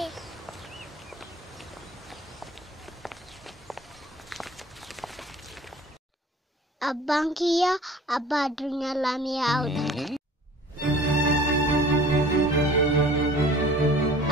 Okay. Abang Kia, Abah dunia Lami out.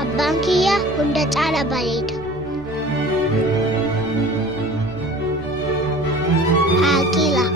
Abang Kia, Bunda cara balik. Akila.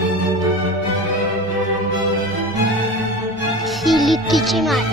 silit kicimai.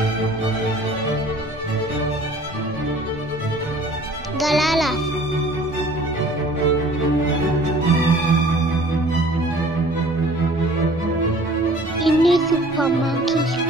Galaalaaf. Inni kiyya.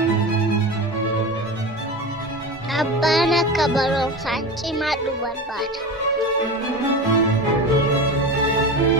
Abbaan akka barumsaan cimaadhu barbaada.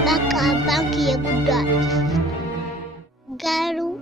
Bakka abbaan kiyya guddaadha. Garuu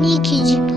ni kijiba.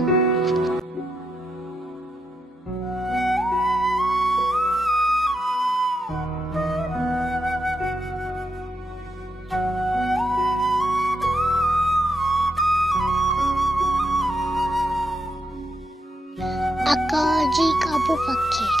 Dhaka ji kabu pakai.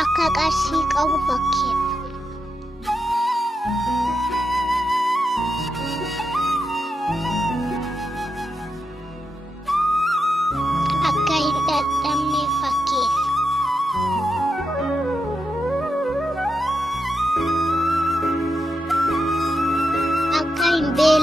Aka kasih kamu pakai.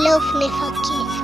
Beelofne fakkeessa.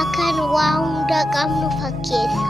Akka nu waa hunda qabnu fakkeessa.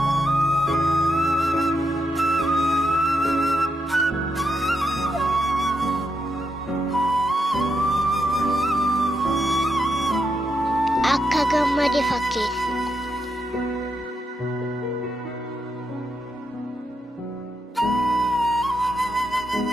Akka gammade fakkeessa.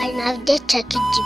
أنا عبدتها كذبة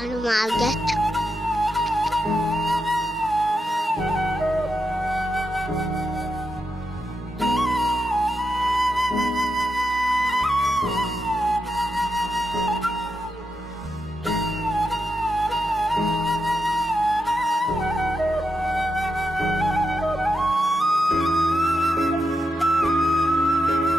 أنا ما عبدتها